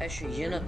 E, shu yenot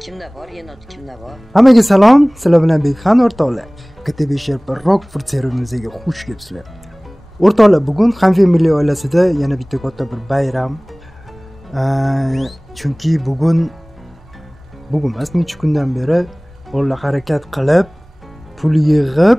kimda bor yenot kimda bor hammaga salom. Sizlar bilan bekxan o'rtoqlar ktb sherpa rockford serverimizga xush kelibsizlar. O'rtoqlar bugun ham familiya oilasida yana bitta katta bir bayram. Chunki bugun bugun emas necha kundan beri bolalar harakat qilib pul yig'ib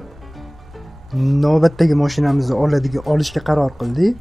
navbatdagi mashinamizni oladigan olishga qaror qildik.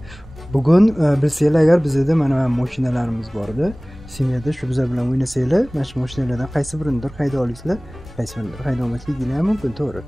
Bugun e, bilsanglar agar bizada mana mashinalarimiz bor edi semyada shu bizlar bilan o'ynasanglar mana shu mashinalardan qaysi birinidir hayda olasizlar qaysi birini hayda olmasliginglar ham mumkin to'g'ri.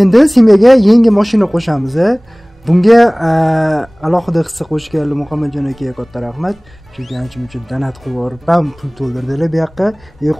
Endi semyaga yangi mashina qo'shamiz bunga alohida hissa qo'shgan muhammadjon akaga katta rahmat. Chunki ancha muncha donat qilib yuborib bam pul to'ldirdilar bu yoqqa.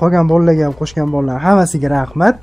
Qolgan bolalarga ham qo'shgan bolalar hammasiga rahmat.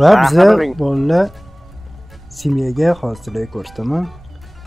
Va biza bolalar semyaga hozirlarga ko'rsataman.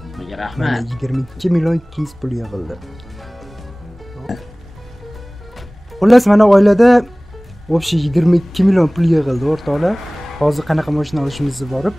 Sizga mana rahmat. yigirma ikki million ikki yuz pul yig'ildi xullas mana oilada общий yigirma ikki million pul yig'ildi o'rtoqlar hozir qanaqa mashina olishimizni borib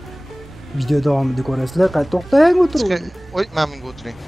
video davomida ko'rasizlar to'xtang o'tiring Chiqing. Voy, mana bunga o'tiring.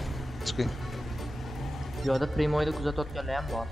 Chiqing. Bu yoqda primoyda kuzatayotganlar ham bor.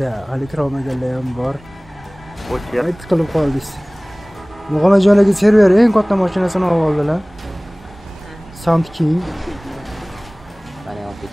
da hali kirolmaganlar ham bor O'tyapti. ayt qilib qoldingiz muhammadjon aka server eng katta mashinasini olib oldilar sound king.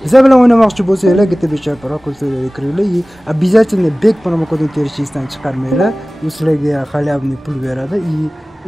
Bizlar bilan o'ynamoqchi bo'lsanglar gtb sharparo ko'rsatuvlarga kiringlar и обязательно bek promokodini terishingizdan chiqarmanglar u sizlarga халявный pul beradi и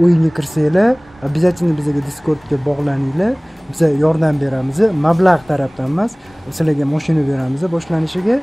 o'yinga kirsanglar обязательно bizga discordga bog'laninglar Biz yordam beramiz mablag' tarafdan emas sizlarga mashina beramiz boshlanishiga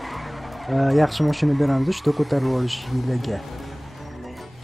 yaxshi mashina beramiz что ko'tarib olishinglarga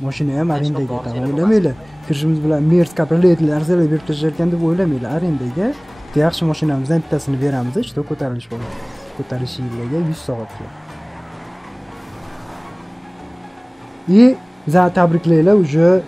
mashina ham arendaga tam o'ylamanglar kirishimiz bilan mers kabriolet narsalar berib tashlar ekan deb o'ylamanglar arendaga bitta yaxshi mashinamizdan bittasini beramiz ichida ko'tarilish bo'ladi ko'tarishinglarga yuz soatga и biza tabriklaylar уже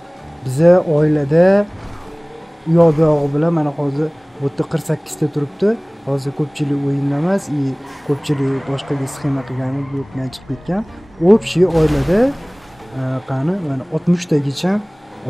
bizni oilada u yoq bu yog'i bilan mana hozir bu yerda qirq sakkizta turibdi hozir ko'pchilik o'yinda emas и ko'pchilik boshqaga sxema qilgani bu yerdan chiqib ketgan общий oilada qani mana oltmishtagacha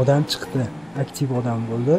odam chiqdi aktiv odam bo'ldi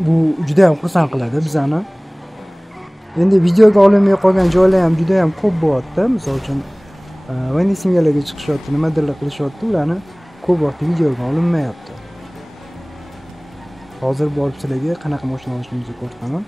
bu juda yam xursand qiladi bizani. Endi videoga olinmay qolgan joylar ham juda yam ko'p bo'lyapti. Misol uchun e, vayne singalarga chiqishyapti nimadirlar qilishyapti ularni ko'p vaqt videoga olinmayapti. Hozir borib sizlarga qanaqa mashina olishimizni ko'rsataman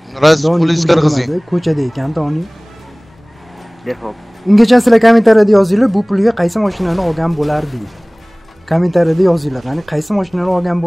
qirg'izing. ko'chada ekan doniy ungacha sizlar kommentariyada yozinglar bu pulga qaysi mashinani olgan bo'lardik? Kommentariyada yozinglar qani qaysi mashinani olgan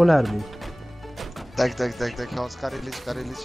bo'lardik Tak, tak, tak, tak. Hozir qaraylik, qaraylik.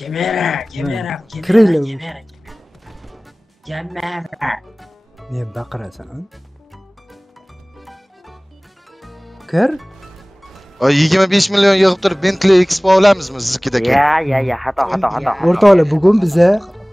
Kamera, kamera, Kiraylik. kamera, kamera. Kamera. ne baqirasan a? kir Voy, 25 million yig'ib turib Bentley Expo olamizmi siznikidagi? Ya, ya, ya, xato, xato, xato. xato. o'rtoqlar bugun biza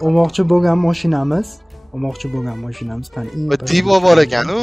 olmoqchi bo'lgan mashinamiz olmoqchi bo'lgan mashinamiz qani eng Va Tivo bor ekan u.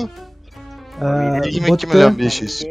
Ee, 22 million 500.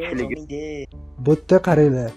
bu yerda qaranglar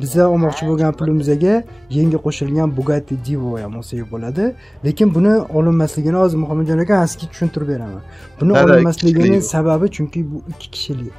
biza olmoqchi bo'lgan pulimizga yangi qo'shilgan Bugatti Divo ham olsak bo'ladi. Lekin buni olinmasligini hozir muhammadjon aka sizga tushuntirib beraman. Buni olinmasligini sababi chunki bu ikki kishilik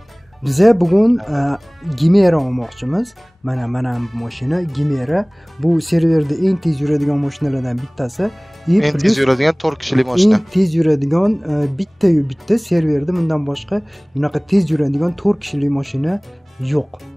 biza bugun e, Gimera olmoqchimiz. Mana mana bu mashina Gimera bu serverda eng tez yuradigan mashinalardan bittasi. Eng tez yuradigan 4 kishilik mashina. eng tez yuradigan bitta-yu bitta serverda bundan boshqa bunaqa tez yuradigan 4 kishilik mashina yo'q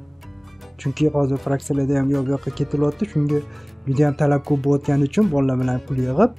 chunki hozir fraksiyalarda ham yoq bu yoqqa ketilyapti. Shunga juda ham talab ko'p bo'layotgani uchun bolalar bilan pul yig'ib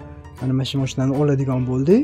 mana mana shu mashinani oladigan bo'ldik.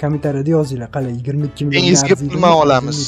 Kommentariyada yozinglar qalay yigirma ikki million Keyingisiga pulman olamiz.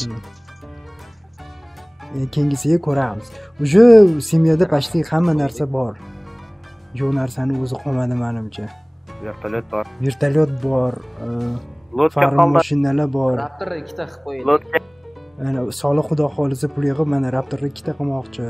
keyingisiga ko'ramiz. Уже semyada почти hamma narsa bor. Yo'q narsani o'zi qolmadi manimcha. Vertolyot bor. vertolyot bor e, Lotka mashinalar bor. Raptor ikkita qilib qo'ydi. Solih xudo xohlasa pul yig'ib mana raptorni ikkita qilmoqchi.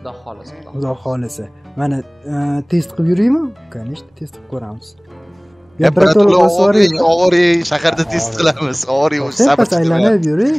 Xudo xohlasa. xudo xohlasa mana e, test qilib yuraymi? Конечно test qilib ko'ramiz? Ovoring, shaharda test qilamiz. O'zi sabr aylanib chidamayapti. yuring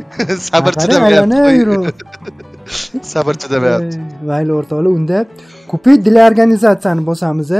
Sabr chidamayapti. yuring Sabr chidamayapti. mayli o'rtoqlar unda купить для organizatsiyani bosamiz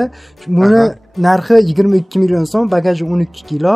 buni narxi yigirma ikki million so'm bagaji o'n ikki kilo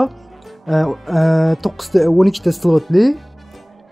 to'qqizta o'n ikkita slotli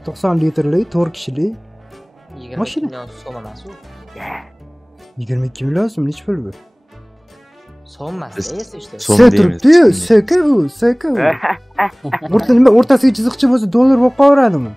to'qson litrli to'rt kishilik 20 Mashina. million so'm emas u. yigirma ikki million so'm nechi pul bu so'mmasda esa ishlaydi s turibdiyu sk bu sk bu o'rta nima o'rtasiga chiziqcha bo'lsa dollar bo'lib qolaveradimi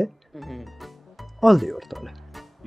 e oldi o'rtoqlar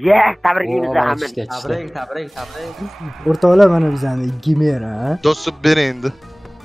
Yes, tabriklaymiz ishda, ishda. tabrik tabrik tabrik o'rtoqlar mana bizani gimera do'stib bering endi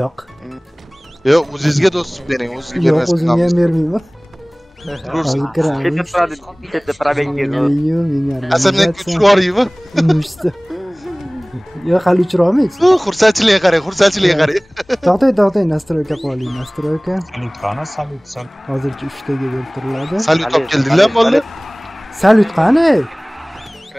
yo'q yo'q o'zingizga do'stib bering o'zizga yo'q bermasdan o'zimga ham bermayman kiramiz Chetda turadi, menga qasamdan organizatsiya. kuchli yuboraymi Mushti. yo'q hali uchirolmaysiz xursandchilikga qarang xursandchilikga qarang to'xtang to'xtang настройка qo'ying настройка Salut qani, salut, salut. hozircha uchtaga berib turiladi salyut olib bolalar salyut qani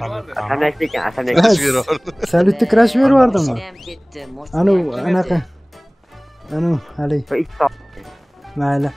Salut qani. Asamlashdi ekan, ol. salyutni crash berib ketdi anu anaqa anu haligi mayli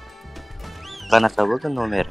qanaqa bo'ldi nomer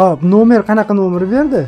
hop nomer qanaqa nomer berdi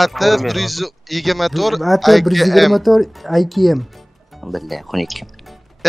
at bir yuz yigirma to'rt ati bir yuz yigirma to'rt ikm bildi xunuk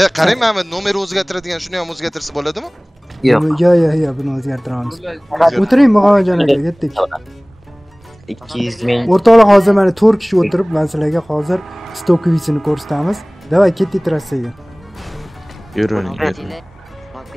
e qarang mana bu nomer o'zgartiradigan shuni ham o'zgartirsa bo'ladimi yo'q yo'q yo'q yo'q buni o'zgartiramiz o'tiring muqomajon aka ketdik ikki yuz ming o'rtoqlar hozir mana to'rt kishi o'tirib man sizlarga hozir stokovicini ko'rsatamiz давай ketdik trassaga Yuravering.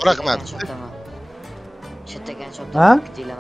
Rahmat. Ha?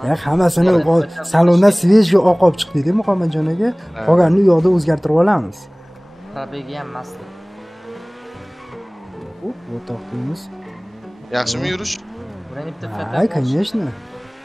ya hammasini o- salondan свежий oq olib chiqdikda muqomajon aka qolganini u yoqda o'zgartirib olamiz. Tabrigi ham mast. O'rtoq deymiz yaxshimi yurish? Ha конечно.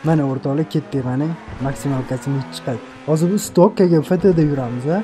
Mana o'rtoqlar ketdik mana maksimalkasini chiqadi. Hozir bu stokkaga ftda yuramiz a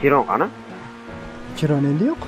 Kiron qani? Chiron endi yo'q?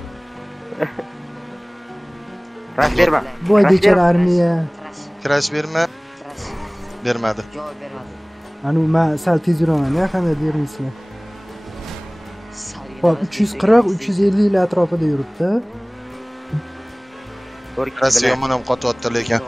Rash berma. voy bechora armiya. Kirash berma. Bermadi. Javob bermadi anu man sal tez yuraman ya qanday bermaysizlar Sal hop uch yuz qirq uch yuz elliklar atrofida yuribdi. To'rt kishi yomon ham qotyapti lekin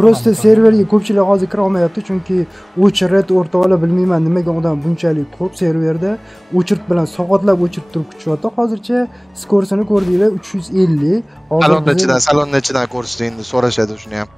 просто serverga ko'pchilik hozir kira olmayapti chunki o'chirt o'rtoqlar bilmayman nimaga odam bunchalik ko'p serverda o'chirt bilan soatlab o'chirib turib kuchyapti hozircha skorsini ko'rdinglar uch yuz ellik. Salonni ichidan salonni ichidan ko'rishdi endi so'rashadi shuni ham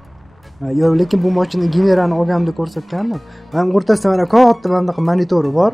Ha, yo'q lekin bu mashina gimerani olganimda ko'rsatgandim man o'rtasida mana katta mana bunaqa monitori bor.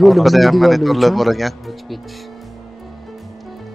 Yo'lni monitorlar bor ekan.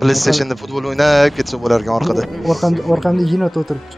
Playstationda futbol o'ynab ketsa bo'lar ekan orqada. Orqamda orqamda yenot o'tiribdi.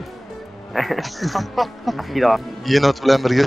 Yenot bilan birga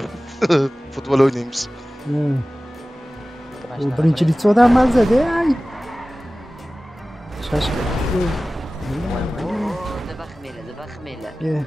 futbol o'ynaymiz Hmm. u birinchi litsodan xmela. Eh,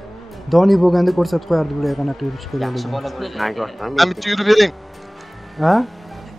doniy bo'lganda ko'rsatib qo'yardi bularga qanaqa yaxshi bola osman. ham bitta yurib bering ha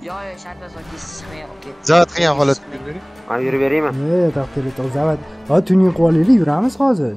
Yo, yo, shartma soki sichmay olib ketdi. zavat qilgan holatda yurib bering Men yurib beraymi? e taqdiri taq zavat ha tuning qilib olaylik yuramiz hozir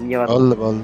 Nega bor?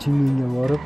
Chiminga borib.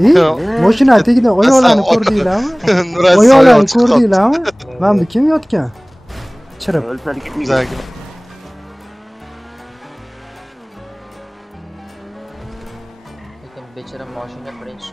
E Yo'q. mashina tagida oyoqlarni ko'rdinglarmi? Soyol chiqib ko'rdinglarmi? Mana bu kim yotgan? Chirib. Lekin bechora mashina birinchi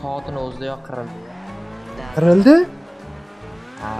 soatini o'zidayoq qirildi qirildi?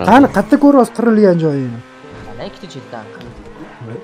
Qani qayerda ko'ryapsiz qirilgan joyini mana ikkita chetdan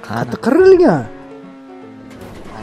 qayerda qirilgan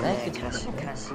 mana ikkita Krash, krash.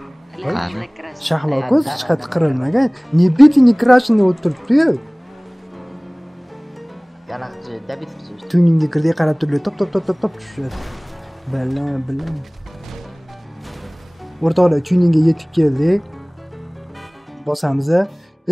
Qani? krash. shahlo ko'z hech qayerda qirilmagan. Не бити не крашеный o'tiribdiyu. Yana joyda bitta tuningga kirdik qarab turib top top top top top tushadi bala bala o'rtoqlar tuningga yetib keldik bosamiz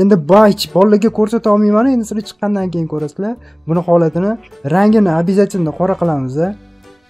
endi baych bolalarga ko'rsata olmayman endi sizlar chiqqandan keyin ko'rasizlar. Buni holatini rangini обязательно qora qilamiz a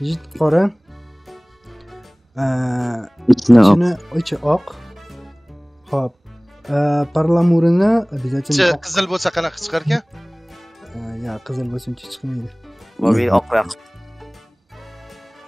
jit qora ichini ichi oq ho'p parlamurini обязательно qizil bo'lsa qanaqa chiqarkan yo qizil bo'lsa uncha chiqmaydi men oq qo'yaq.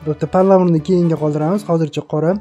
bitta parlamentni keyinga qoldiramiz hozircha qora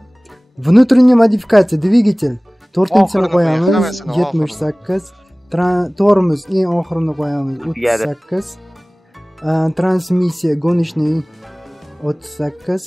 внутренняя modifikatsiya dvigatel to'rtinchisini Oxirini qo'yamiz yetmish sakkiz tormoz eng oxirini qo'yamiz o'ttiz sakkiz transmissiya гоночный o'ttiz sakkiz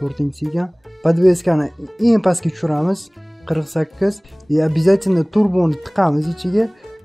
to'rtinchisiga подвескani eng pastga tushiramiz. Qirq sakkiz. И обязательно turboni tiqamiz ichiga.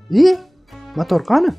И motor qani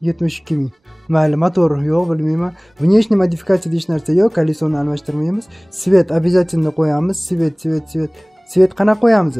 yetmish ikki ming. Mayli motor yo'q bilmayman. Внешний modifikatsiya deyish narsa yo'q kolesoni almashtirmaymiz. Svet обязательно qo'yamiz. Svet svet svet svet qanaqa qo'yamiz?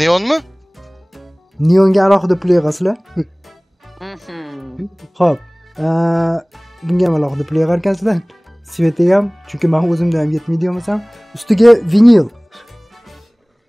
Neonmi? Neonga alohida pul yig'asizlar Mhm. ho'p bunga ham alohida pul yig'ar ekansizlar svetiga ham chunki man o'zimda ham yetmaydi bo'lmasam ustiga vinil.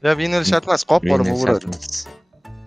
Yo vinil shart emas qop bo'ladi shartmas.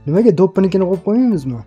nimaga doppinikini qo'yib qo'ymaymizmi?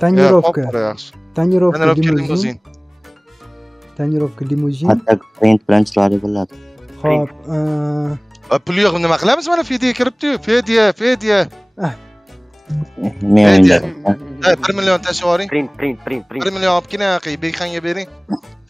Tonirovka qora yaxshi. Tonirovka limuzin. tonirovka limuzin. Hatto print bilan chiroyli bo'ladi. ho'p A, puli yo'q nima qilamiz mana fedya kiribdiyu fedya fedya Men Hey, o'ynadim. Ha, bir million tashlab yuboring Print, print, print, print. bir million olib keling bekxanga bering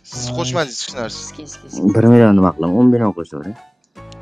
siz qo'shmadingiz hech narsa Ski, ski, ski. Bir million nima qilaman? 10 million qo'shavering.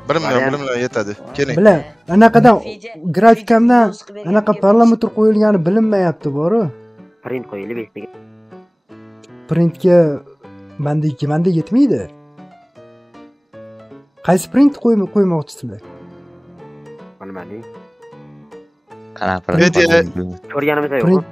bir million bir million yetadi keling Bila, anaqadan grafikamdan anaqa parlamentr qo'yilgani bilinmayapti boru. Print qo'yaylik beshtaga. printga manda manda yetmaydi qaysi print qo'ymoqchisizlar Bilmadim. Qanaqa Ko'rganimizda yo'q. print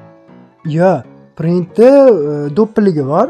yo printni e, doppiligi bor.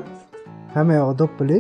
Hamma yog'i doppili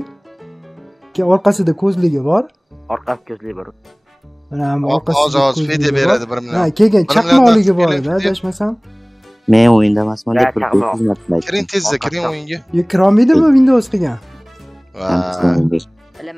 keyin orqasida ko'zligi bor. Orqasi ko'zli bor. hozir hozir fedya ko'zligi beradi bir ha million keyin chaqmoqligi bor edi adashmasam. Men o'yinda emasman deb kiring tezda kiring o'yinga. Kirolmaydimi windows qilgan.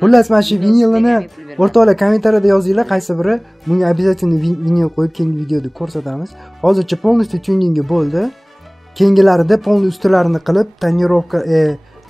Xullas, mana shu vinilini o'rtoqlar kommentariyada yozinglar qaysi biri. Bunga обязательно vin- vinil qo'yib keyingi videoda ko'rsatamiz. Hozircha полностью tuningi bo'ldi. Keyingilarida полный ustilarini qilib tonirovka e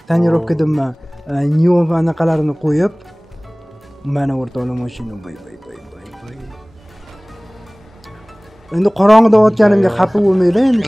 tonirovka deyman e, neon anaqalarini qo'yib mana o'rtoqlar mashina boy boy boy boy boy. Endi qorong'ida otganimga xafa bo'lmanglar endi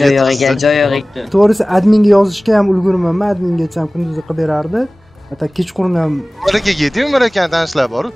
joy yo'q ekan, joy yo'q. Ekan. to'g'risi adminga yozishga ham ulgurmayman adminga aytsam kunduzi qilib berardi hatto kechqurun ham barakaga yetdimi barakani tanishlar boru.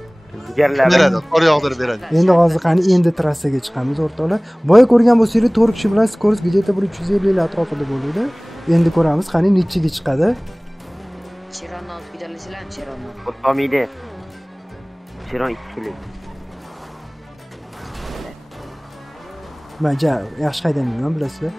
Beradi qor yog'dirib beradi endi hozir qani endi trassaga chiqamiz o'rtoqlar. Boya ko'rgan bo'lsanglar to'rt kishi bilan skorost где то bir uch yuz ellik atrofida bo'luvdi endi ko'ramiz qani nechiga chiqadi? Chironni olib ketalisizlarmi, Chironni? O'tolmaydi. Chiron 2 kilik. man ja yaxshi haydayman bilasizlar.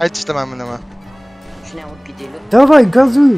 Aytishdi mana bu ham olib ketaylik. давай газуй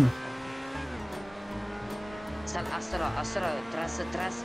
Sal asro, asro, trassa, trassa.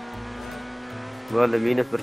Bo'ldi, minus 1.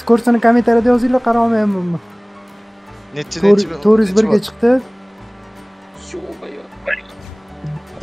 skorstini kommentariyada yozinglar qarolmayapman nechi to'rt yuz birga chiqdi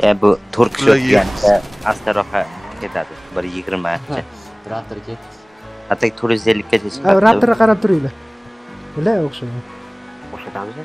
Ya bu turk Ularga shotganda astaroqa ketadi. Bir 20 cha. Traktor ket. Hatto 450 gacha Ha, chiqadi. raptorga qarab turinglar bular o'xshaydi O'xshatamiz.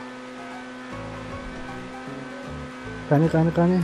Qani qani qani?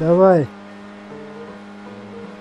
Давай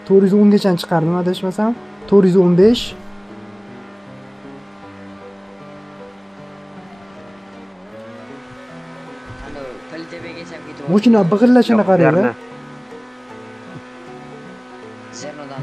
to'rt yuz o'ngacha chiqardim adashmasam. To'rt yuz o'n besh. Mashina big'illashini qaranglar.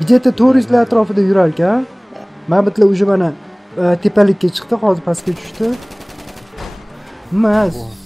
Где то to'rt yuzlar atrofida yurar ekan mana yerlar уже mana e, tepalikka chiqdi hozir pastga tushdi. Emas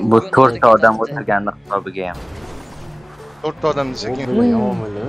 Bu 4 ta odam o'tirganni hisobiga ham. to'rtta odam desak Uy. Yomon bo'ldi.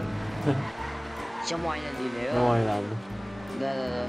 Jamoaylar deydi. Yomon o'ynadi. Da, da, da.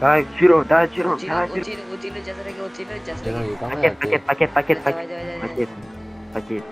Dai, Chiron, dai, Chiron, O'tinglar, dai, Chiron. o'tinglar, o'tinglar, jaziraga o'tinglar, jaziraga. Yana yetaman. Paket, paket, paket, paket, Davay, paket, davay, davay, paket, paket.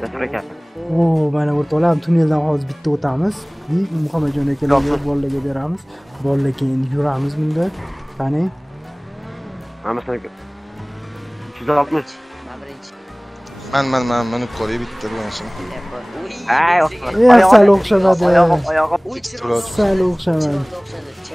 Jaziraga. o mana o'rtoqlar tunneldan hozir bitta o'tamiz и muhammadjon akalarga bolalarga beramiz bolalar keyin yuramiz bunda qani Hammasiga 360. Ma birinchi. man man man minib ko'ray bitta bo'lsin Uy, Ay, sal o'xshamadi Oyog'im, sal o'xshamadi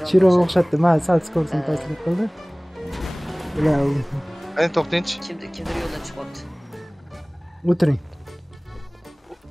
chiron o'xshatdi man sal skorsini tashrif qildi Ular qani to'xtangchi Kimdir, kimdir yo'ldan chiqyapti. o'tiring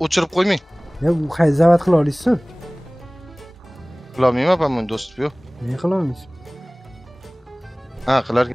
o'chirib qo'ymang ya bu hay zavat qila olasizmi qilolmayman по-моему do'st yo'q ne qila olmaysiz ha qilar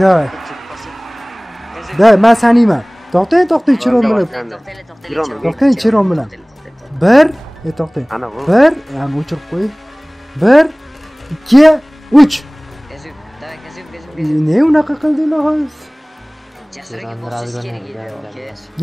давай. Давай man saniyman to'xtang to'xtang chiron bilan to'xtang chiron bilan To'xtanglar, to'xtanglar. bir e to'xtang Ana bu. bir yani o'chirib gazib, gazib, E, gazib. ne unaqa qildinglar hozir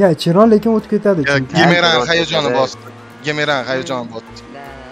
ya chiron lekin o'tib ketadi gemeran Ha, hayajoni bosdi gemeran hayajoni bosdi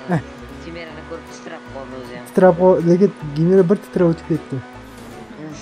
Da, Kemerani ko'rib titrab qoldi o'zi ham. titrab lekin gimera bir titrab o'tib ketdi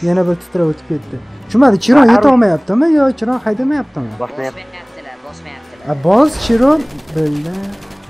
yana bir titrab o'tib ketdi. Tushunmadi chiron yetolmayaptimi yo chiron haydamayaptimi Bosmayapti. bosmayaptilar bosmayaptilar. A bos chiron bildi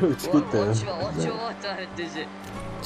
O'tib ketdi.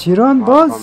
chiron bos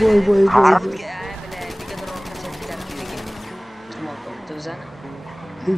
voy voy voy voy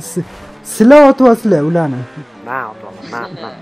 Si- sizlar otyapsizlar ularni. Man o'tiraman. Man, man.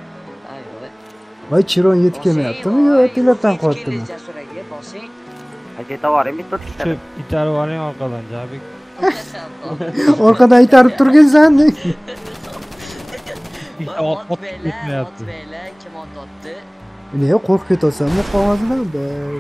voy chiron yetib kelmayaptimi yo telepdan qolyaptimi bosing Aka tovarim bitta. Tushib itarib oling orqadan jabik orqadan itarib turgansan kim ot otdi ne qo'rqib ketasanmi qog'ozidan voy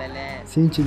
bala senchi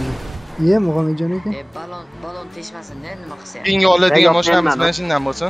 iye muhammadjon aka balon balon teshmasinda nima qilsa keyingi oladigan mashinamiz mana shundan bo'lsa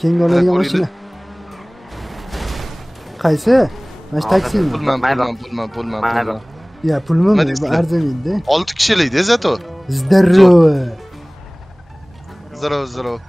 keyingi oladigan mashina qaysi mana shu taksimi pulman pulman Mayli. pulman ya pulmi bu arzimaydi olti kishilikda zato здорово здорово здорово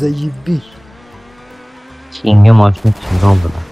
заебись keyingi mashina chiron bilan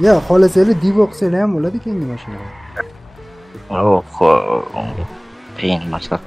Ya, xohlasanglar divo qilsanglar ham bo'ladi keyingi mashina oh qiyin masala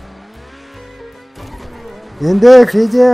endi feja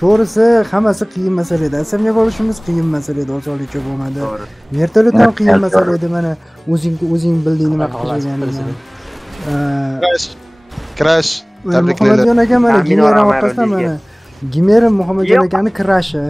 to'g'risi hammasi qiyin masala edi. Asamga borishimiz qiyin masala edi osonlikcha bo'lmadi. Vertolyot ham qiyin masala edi mana o'zing o'zing bilding nima qilib bilsin. krash krash muhammadjon aka mana gimera orqasidan mana. gimera muhammadjon akani krashi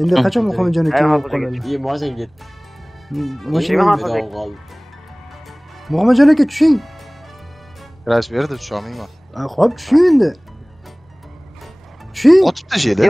endi qachon muhammadjon aka muhammadjon aka tushing. Krash berdi tusholmayman ho'p tushing endi tushing otib tashlaydi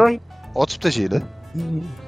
otib tashlaydi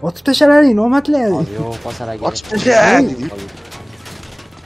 otib tashlaring nomardlar Hozir yo'q, aka. Ochib tashla,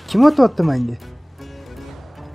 kim otyapti manga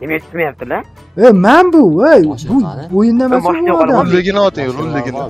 Nima tushmayaptilar? e man bu ey bu o'yinda emas rulligini oting rulligini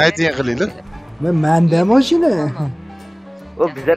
nayting qilinglar man manda mashina U bitta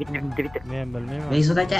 bitta bitta. men bilmayman Bekzod aka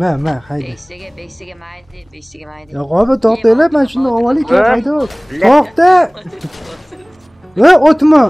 ma ma hayda beksiga beksiga maydi beksiga maydi ya qobi to'xtanglar man shuni olib oling Eh? hayda to'xta e o'tma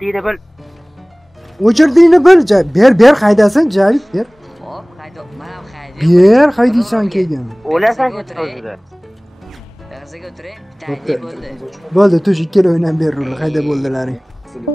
deydi bil. o'chirdingni bil ber ber haydasin javid ber hop haydo mana haydo ber haydaysan keyin O'lasan o'zida. O'tiring To'xta. bitta bo'ldi bo'ldi tush ikkala o'ynab ber rulni hayda bo'ldilaring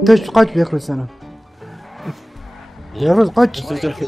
tush qoch behruz behruz qoch.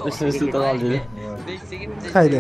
Ustini siltab ol dedi. Hayda.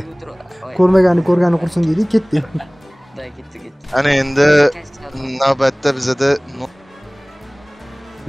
ko'rgani qursin deydi ketdi. Da, ketdi ketdi. Ana endi navbatda bizada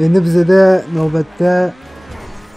endi bizada navbatda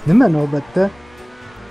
nima navbatda?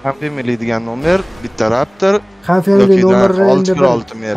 Family degan nomer bitta raptor. Yoki nomerni endi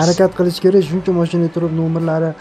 harakat qilish kerak shuncha mashina turib nomerlari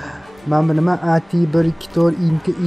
mana bu nima at bir ikki to'rt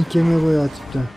ikm qo'yotibdi beksiga organizatsiya qo'shib oling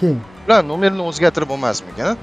keyin ular nomerni o'zgartirib bo'lmasmikan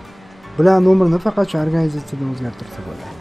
bular nomerni faqat shu organizatsiyadan o'zgartirsa bo'ladi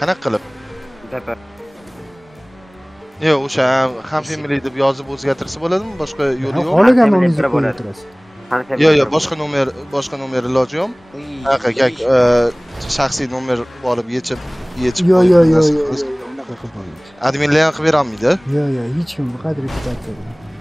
qanaqa qilib yo'q o'sha ham family deb yozib o'zgartirsa bo'ladimi boshqa yo'li yo'qmi xohlagan nomingizni qo'yib sen yo'q yo'q boshqa nomer boshqa nomer iloji yo'qmi Uy, anaqa как shaxsiy nomer olib yechib yechib yo'q yo'q yo'q yo'q yo'q, adminlar ham qilib berolmaydi yo'q yo'q hech kim faqat reputatsiya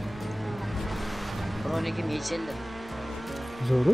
birovniki yechildi zo'ru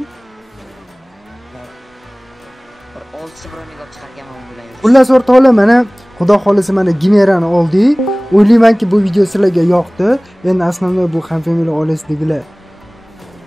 bir oltita birovniki olib chiqarganman bular xullas o'rtoqlar mana xudo xohlasa mana gimerani oldik o'ylaymanki bu video sizlarga yoqdi. Endi основной bu ham family oilasidagilar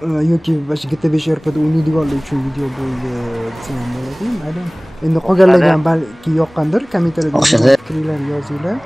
e, yoki boshqa gta besh rpda o'ynaydiganlar uchun video bo'ldi desam bo'ladi mayli endi qolganlarga ham balki yoqqandir. Kommentariyada fikringlarni yozinglar.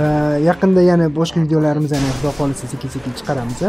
E, yaqinda yana boshqa videolarimizni ham xudo xohlasa sekin sekin chiqaramiz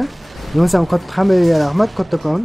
a bo'lmasam katta hammaga rahmat kattakon?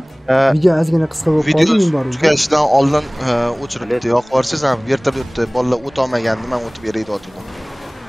Video ozgina qisqa bo'lib qoldi men boruvdim tugashidan oldin e, o'chirib bitta yoqib yuborsangiz ham vertolyotda bolalar o'ta olmagandi man o'tib beray deyotgandim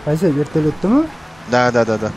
qaysi vertolyotdami da da da da.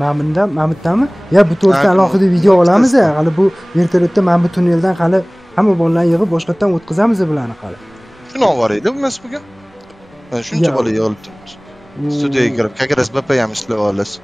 Mana bunda mana bu bu Ha, alohida bu- video bu olamiz hali bu vertolyotda mana bu tunneldan hali hamma bolalarni yig'ib boshqatdan o'tkazamiz bularni hali. Shuni olib boraylik bo'lmasa buga Mana shuncha bola yig'ilib turibdi. Studiyaga kirib как раз bp ham ishlab olasiz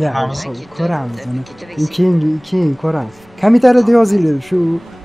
ya Ketdi, ko'ramiz uni. beksiga. keyin keyin ko'ramiz. Kommentariyada yozinglar shu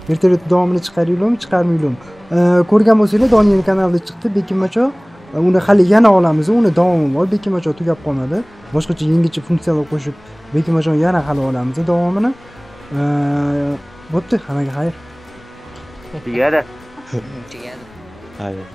vertolyotni davomini chiqaringlarmi chiqarmanglarmi? Ko'rgan bo'lsanglar doniyani kanalida chiqdi bekinmacho E, uni hali yana olamiz uni davomi bor bekinmacho tugab qolmadi. Boshqacha yangicha funksiyalar qo'shib bekinmachoni yana hali olamiz davomini. Bo'pti hammaga xayr. Tugadi. tugadi. Hayır.